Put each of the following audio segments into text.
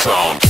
sound.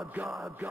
God, God, God,